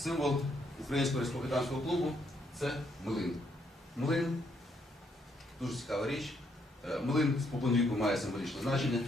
Символ українського республіканського клубу це млин. Млин дуже цікава річ. Е, Млин з віку має символічне значення.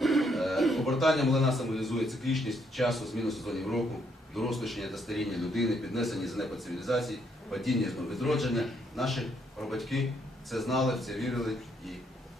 Е, Обертання млина символізує циклічність часу, зміну сезонів року, дорослішання та старіння людини, піднесення занепад цивілізації, падіння знову відродження. Наші прабатьки це знали, в це вірили, і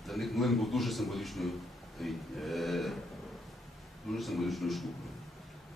для них млин був дуже символічною, е, дуже символічною штукою.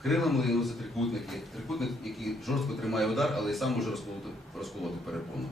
Крила млину це трикутники. Трикутник, який жорстко тримає удар, але і сам може розколоти, розколоти перепону.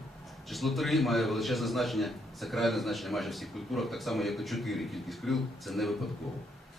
Число 3 має величезне значення, сакральне значення майже всіх культурах, так само як і 4 кількість крил це не випадково.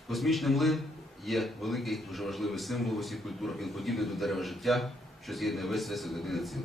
Космічний млин є великий, дуже важливий символ в усіх культурах. Він подібний до дерева життя, що з'єднує весь всесвіт в єдине ціле.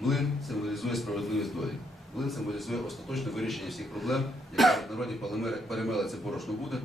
Млин символізує справедливість долі. Млин символізує остаточне вирішення всіх проблем. Якщо в народі полемери- перемелиться борошно буде,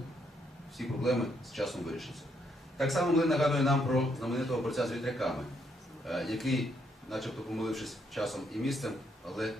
всі проблеми з часом вирішаться. Так само млин нагадує нам про знаменитого борця з вітряками, е, який, начебто помилившись часом і місцем, але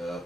е,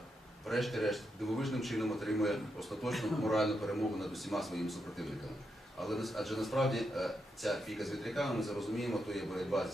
врешті-решт дивовижним чином отримує остаточну моральну перемогу над усіма своїми супротивниками. Але адже насправді е, ця фіка з вітряками, ми зрозуміємо, то є боротьба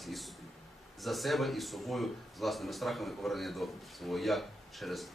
за себе і з собою, з власними страхами, повернення до свого я через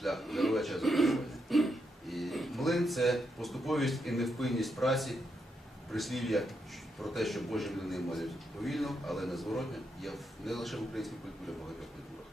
шлях героя, через. І млин це поступовість і невпинність праці, прислів'я про те, що Божі млини молять повільно, але незворотно, є не лише в українській культурі, а в багатьох культурах.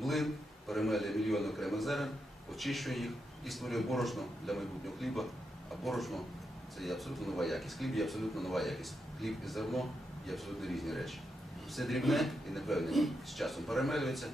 Млин перемелює мільйони окремих зерен, очищує їх і створює борошно для майбутнього хліба, а борошно це є абсолютно нова якість. Хліб є абсолютно нова якість. Хліб і зерно є абсолютно різні речі. Все дрібне і непевне з часом перемелюється,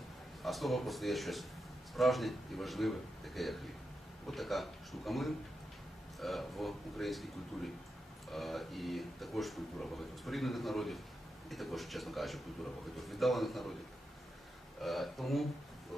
а з того постає щось справжнє і важливе, таке як хліб. От така штука млин е, в українській культурі. Також культура багатьох споріднених народів, і також, чесно кажучи, культура багатьох віддалених народів. Е, Тому е,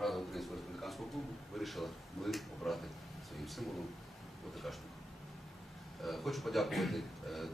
Рада Українського республіканського клубу вирішила млин обрати своїм символом. Ось така штука. Е, Хочу подякувати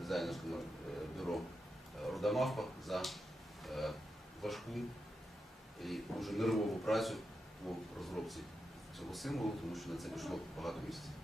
дизайнерському бюро Руда Мавпа за важку і дуже нервову працю по розробці цього символу, тому що на це пішло багато місяців.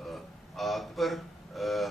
Е, А тепер е,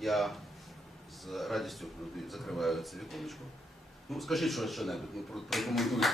я з радістю ну, закриваю це віконечко. Ну, скажіть щось що-небудь, ну, про- прокоментуйте.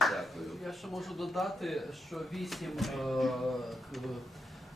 Дякую. Я ще можу додати, що вісім е,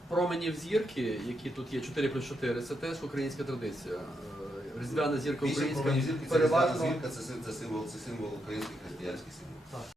променів зірки, які тут є 4 плюс 4, це теж українська традиція. Е, Різдвяна зірка Вісім українська променів зірки це переважно різдвяна зірка, це, це символ, це символ український християнський символ.